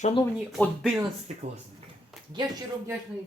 Шановні одинадцятикласники, я щиро вдячний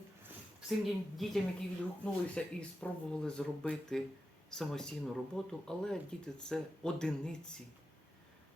всім дітям, які відгукнулися і спробували зробити самостійну роботу, але діти це одиниці.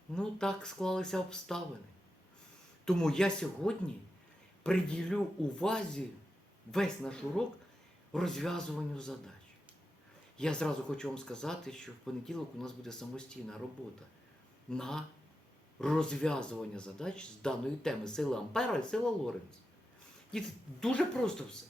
Ну, так склалися обставини. Тому я сьогодні приділю увазі весь наш урок розв'язуванню задач. Я зразу хочу вам сказати, що в понеділок у нас буде самостійна робота на розв'язування задач з даної теми сила Ампера і сила Лоренца. Діти, дуже просто все.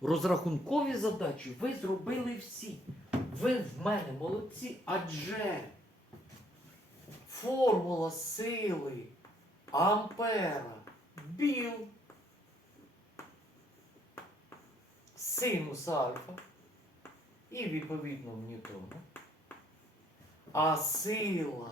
Розрахункові задачі ви зробили всі. Ви в мене молодці, адже формула сили Ампера біл синус альфа і відповідно Ньютона. А сила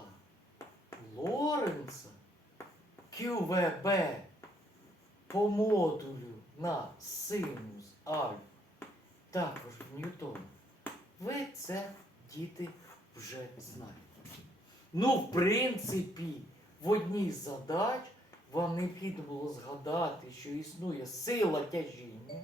Лоренца QVB по модулю на синус альфа також в Ньютона. Ви це, діти, вже знаєте. Ну, в принципі, в одній з задач вам необхідно було згадати, що існує сила тяжіння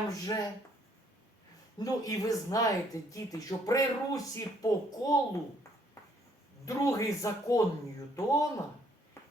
МЖ. Ну і ви знаєте, діти, що при русі по колу другий закон Ньютона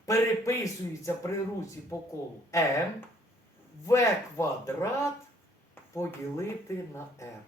переписується при русі по колу М В квадрат поділити на R.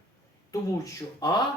Тому що А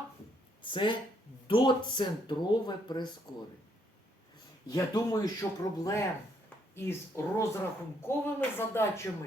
це доцентрове прискорення. Я думаю, що проблем із розрахунковими задачами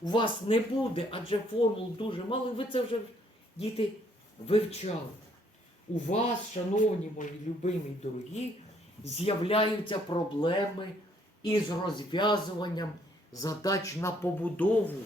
у вас не буде, адже формул дуже мало, і ви це вже діти вивчали. У вас, шановні мої любимі дорогі, з'являються проблеми із розв'язуванням задач на побудову,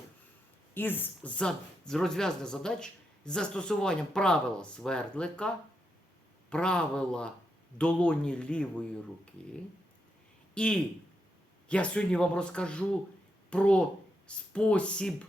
із за- розв'язання задач з застосуванням правила свердлика, правила долоні лівої руки. І я сьогодні вам розкажу про спосіб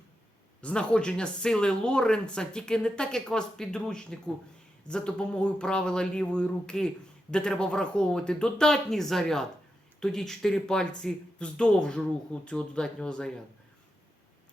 знаходження сили Лоренца, тільки не так, як у вас в підручнику, за допомогою правила лівої руки, де треба враховувати додатній заряд, тоді чотири пальці вздовж руху цього додатнього заряду.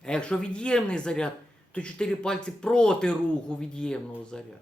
А якщо від'ємний заряд, то чотири пальці проти руху від'ємного заряду.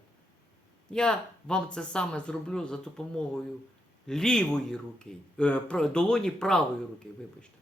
Я вам це саме зроблю за допомогою лівої руки, е, долоні правої руки, вибачте.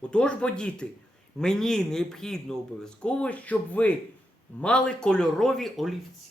Отож, бо діти, мені необхідно обов'язково, щоб ви мали кольорові олівці.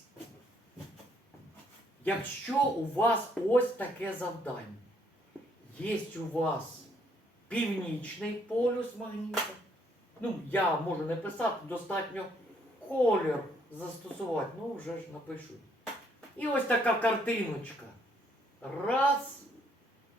Якщо у вас ось таке завдання, є у вас північний полюс магніта, ну, я можу не писати, достатньо колір застосувати, ну вже ж напишу. І ось така картиночка. Раз.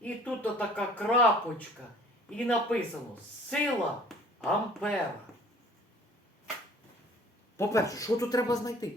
І тут отака крапочка. І написано сила Ампера. По-перше, що тут треба знайти?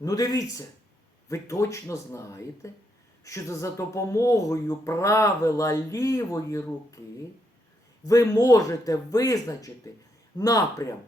Ну дивіться, ви точно знаєте, що за допомогою правила лівої руки ви можете визначити напрям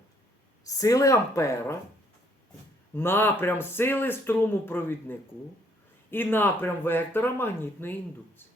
сили Ампера, напрям сили струму провіднику і напрям вектора магнітної індукції.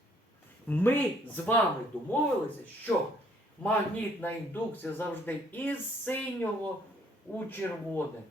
Ми з вами домовилися, що магнітна індукція завжди із синього у червоне.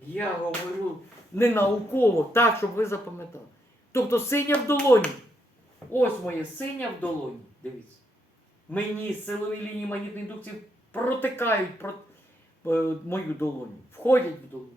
Я говорю не науково, так, щоб ви запам'ятали. Тобто синя в долоні. Ось моє синя в долоні. Дивіться. Мені силові лінії магнітної індукції протикають про, е, мою долоню, входять в долоню.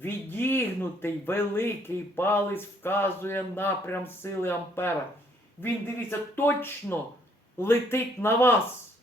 Відігнутий великий палець вказує напрям сили Ампера. Він, дивіться, точно летить на вас.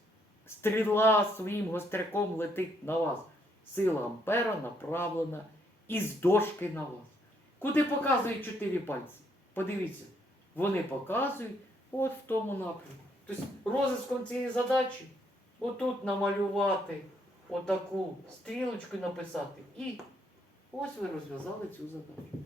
Стріла своїм гостряком летить на вас. Сила Ампера направлена із дошки на вас. Куди показують чотири пальці? Подивіться, вони показують от в тому напрямку. Тобто розв'язком цієї задачі отут намалювати отаку стрілочку написати. І ось ви розв'язали цю задачу.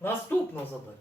Наступна задача.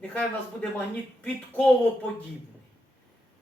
Нехай у нас буде магніт підковоподібний.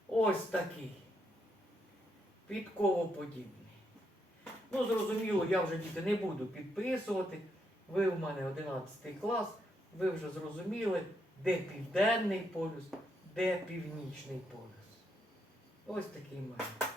Ось такий. Підковоподібний. Ну, зрозуміло, я вже діти не буду підписувати. Ви в мене 11 клас, ви вже зрозуміли, де південний полюс, де північний полюс. Ось такий магніт.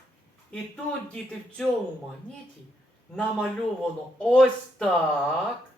І тут, діти, в цьому магніті намальовано ось так.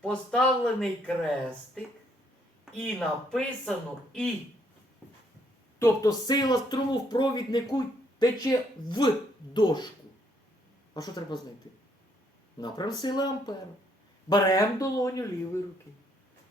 Поставлений крестик. І написано І. Тобто сила струму в провіднику тече в дошку. А що треба знайти? Напрям сили Ампера. Беремо долоню лівої руки.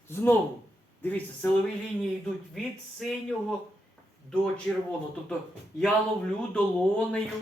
Знову, дивіться, силові лінії йдуть від синього до червоного. Тобто я ловлю долонею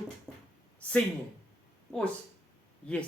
синє. Ось, є.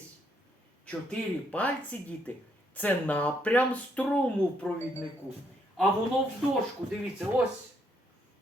Чотири пальці, діти, це напрям струму в провіднику. А воно в дошку, дивіться, ось.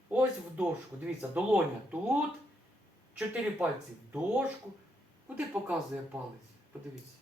Ось в дошку. Дивіться, долоня тут. Чотири пальці в дошку. Куди показує палець? Подивіться.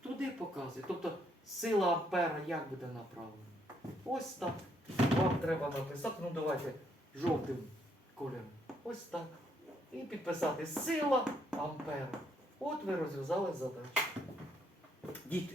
Туди показує. Тобто сила ампера як буде направлена? Ось так. Вам треба написати. Ну давайте жовтим кольором. Ось так. І підписати сила ампера. От ви розв'язали задачу. Діти,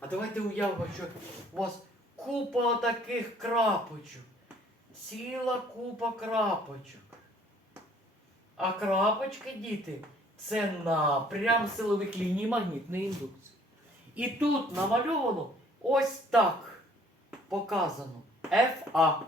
а давайте уявимо, що у вас купа таких крапочок. Ціла купа крапочок. А крапочки, діти, це напрям силових ліній магнітної індукції. І тут намальовано ось так показано. FA.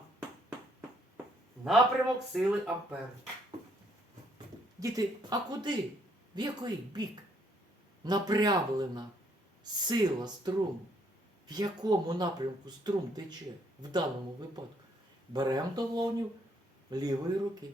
Напрямок сили Ампер. Діти, а куди? В який бік? Напрямлена сила струму. В якому напрямку струм тече в даному випадку? Беремо долоню лівої руки.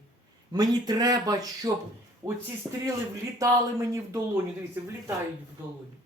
Мені треба, щоб оці стріли влітали мені в долоню. Дивіться, влітають в долоню.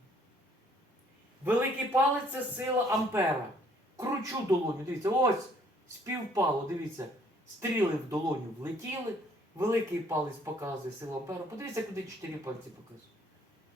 Великий палець це сила ампера. Кручу долоню. Дивіться, ось співпало. Дивіться, стріли в долоню влетіли. Великий палець показує силу ампера. Подивіться, куди чотири пальці показують.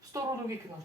В сторону вікна.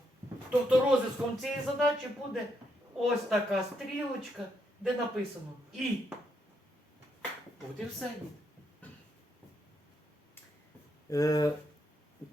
Тобто розв'язком цієї задачі буде ось така стрілочка, де написано І. От і все. Е,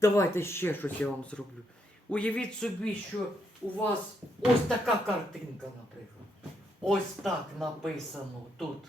давайте ще щось я вам зроблю. Уявіть собі, що у вас ось така картинка, наприклад. Ось так написано тут.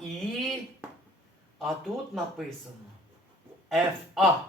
І. А тут написано FA.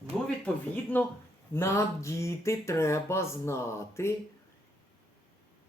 Ну, відповідно, нам діти треба знати.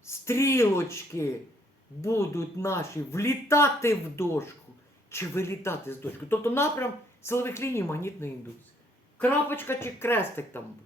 Стрілочки будуть наші влітати в дошку чи вилітати з дошки. Тобто напрям силових ліній магнітної індукції. Крапочка чи крестик там буде.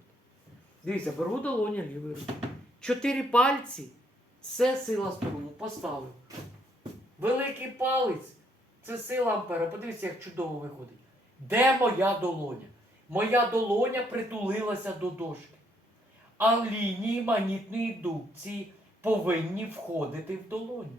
Дивіться, беру долоня лівої руки. Чотири пальці це сила струму. Поставив. Великий палець це сила ампера. Подивіться, як чудово виходить. Де моя долоня? Моя долоня притулилася до дошки. А лінії магнітної індукції повинні входити в долоню.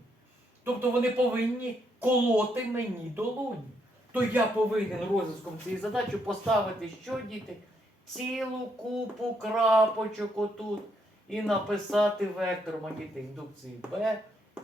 Тобто вони повинні колоти мені долоні. То я повинен розв'язком цієї задачі поставити, що діти? Цілу купу крапочок отут і написати вектор магнітної індукції B.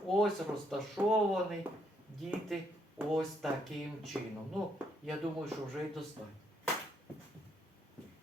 Ось розташований діти ось таким чином. Ну, я думаю, що вже і достатньо.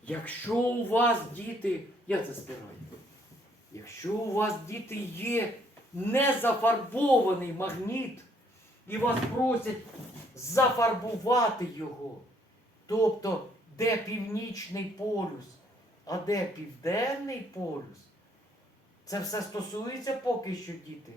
Якщо у вас діти, я це стираю. Якщо у вас діти є незафарбований магніт, і вас просять зафарбувати його, тобто де північний полюс, а де південний полюс, це все стосується поки що діти.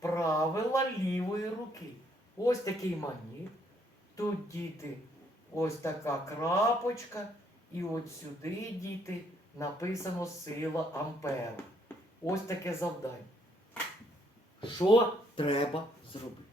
Правила лівої руки. Ось такий магніт. Тут діти, ось така крапочка. І от сюди, діти, написано сила Ампера. Ось таке завдання. Що треба зробити?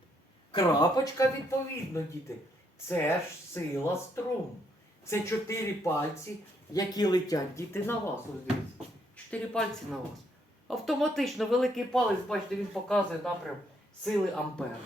Крапочка, відповідно, діти, це ж сила струму. Це чотири пальці, які летять діти на вас. Ось дивіться. Чотири пальці на вас. Автоматично великий палець, бачите, він показує напрям сили Ампера.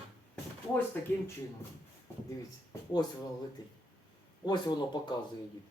Ось таким чином. Дивіться, ось воно летить. Ось воно показує діти.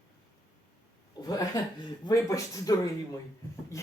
Вибачте, дорогі мої.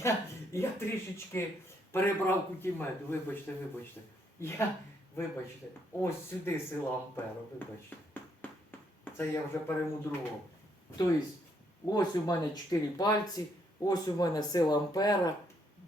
Я, я трішечки перебрав кутімеду. Вибачте, вибачте. Я, вибачте, ось сюди сила Ампера, вибачте. Це я вже перемудрував. Тобто, ось у мене чотири пальці, ось у мене сила Ампера.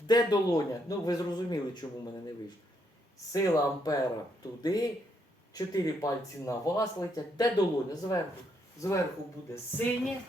Де долоня? Ну, ви зрозуміли, чому в мене не вийшло. Сила ампера туди, чотири пальці на вас летять. Де долоня? Зверху. Зверху буде синє.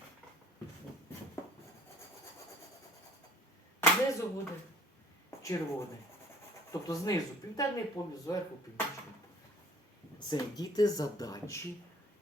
Знизу буде червоне. Тобто знизу південний полюс, зверху північний полюс. Діти задачі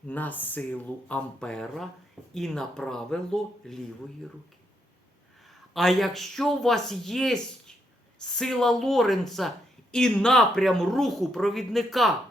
на силу ампера і на правило лівої руки. А якщо у вас є сила Лоренца і напрям руху провідника,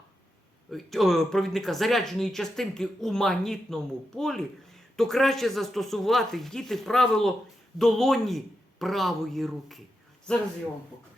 е, провідника зарядженої частинки у магнітному полі, то краще застосувати діти правило долоні правої руки. Зараз я вам покажу.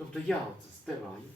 Тобто я оце стираю.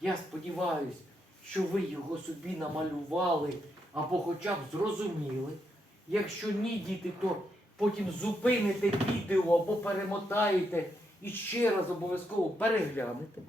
Я сподіваюся, що ви його собі намалювали або хоча б зрозуміли. Якщо ні, діти, то потім зупините відео або перемотаєте і ще раз обов'язково переглянете.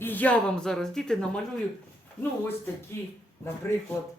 І я вам зараз, діти, намалюю, ну, ось такі, наприклад,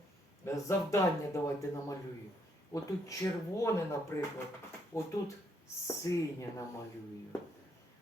е, завдання давайте намалюю. Отут червоне, наприклад, отут синє намалюю.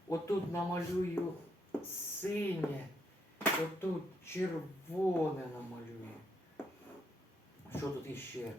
Отут намалюю синє, отут червоне намалюю. Що тут іще?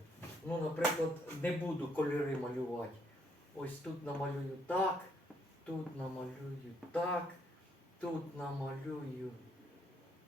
Ну, наприклад, не буду кольори малювати. Ось тут намалюю так, тут намалюю так, тут намалюю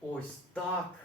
ось так.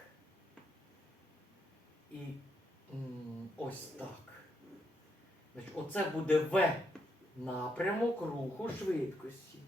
І ось так. Значить, оце буде В напрямок руху швидкості.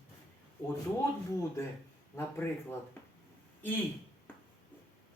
Отут буде, наприклад, І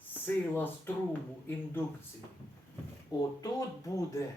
сила струму індукції. Отут буде,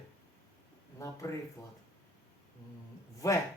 наприклад, В.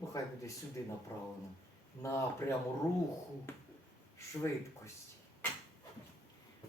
Ну, хай буде сюди направлено. Напрям руху швидкості.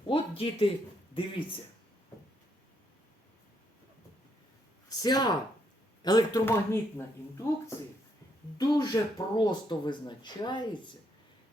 От діти, дивіться. Ця електромагнітна індукція дуже просто визначається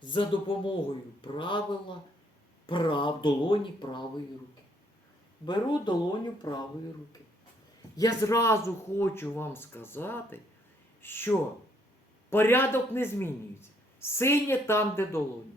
за допомогою правила прав, долоні правої руки. Беру долоню правої руки. Я зразу хочу вам сказати, що порядок не змінюється. Синє там, де долоня.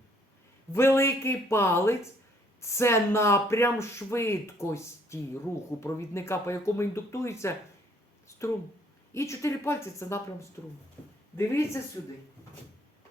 Великий палець це напрям швидкості руху провідника, по якому індуктується струм. І чотири пальці це напрям струму. Дивіться сюди.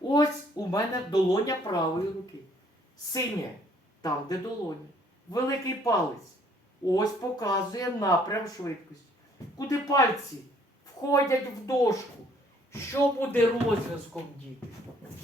Ось у мене долоня правої руки. Синє там, де долоня. Великий палець. Ось показує напрям швидкості. Куди пальці входять в дошку. Що буде розв'язком діти?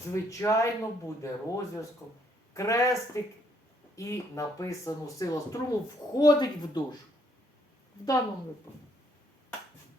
Звичайно, буде розв'язком. Крестик і написано сила струму входить в дошку. В даному випадку.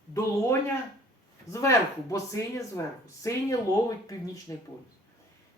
Долоня зверху, бо синє зверху. Синє ловить північний полюс.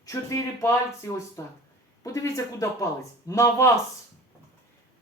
Чотири пальці ось так. Подивіться, куди палець. На вас.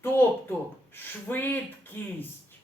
Тобто швидкість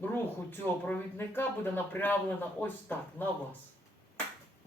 руху цього провідника буде направлена ось так, на вас.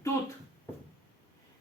Тут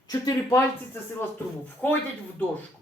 чотири пальці це сила струму. Входять в дошку.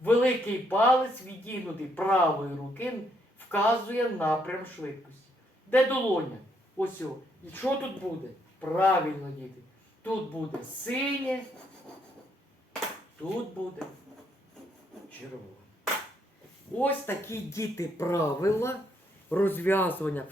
Великий палець відігнутий правої руки вказує напрям швидкості. Де долоня? Ось о. І що тут буде? Правильно, діти. Тут буде синє, тут буде червоне. Ось такі діти правила розв'язування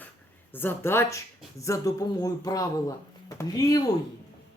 задач за допомогою правила лівої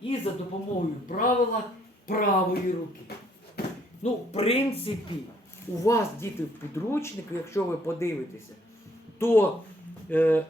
і за допомогою правила правої руки. Ну, в принципі, у вас, діти, в підручнику, якщо ви подивитеся, то е,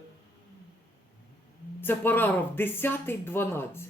це параграф 10 12.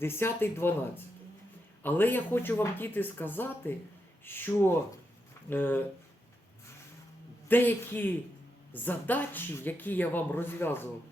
10 12. Але я хочу вам, діти, сказати, що е, деякі задачі, які я вам розв'язував,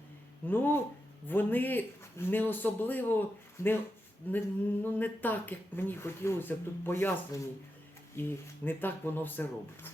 ну, вони не особливо, не, не, ну, не так, як мені хотілося тут пояснені, і не так воно все робиться.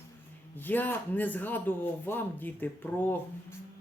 Я не згадував вам, діти, про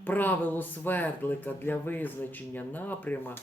правило свердлика для визначення напряма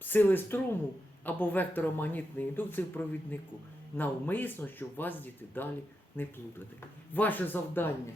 сили струму або вектора магнітної індукції в провіднику. Навмисно, щоб вас діти далі не плутати. Ваше завдання.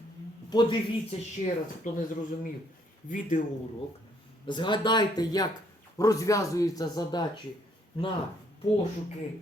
Подивіться ще раз, хто не зрозумів, відеоурок. Згадайте, як розв'язуються задачі на пошуки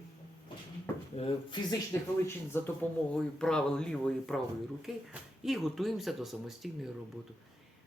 фізичних величин за допомогою правил лівої і правої руки і готуємося до самостійної роботи.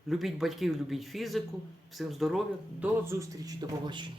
Любіть батьків, любіть фізику. Всім здоров'я, до зустрічі, до побачення.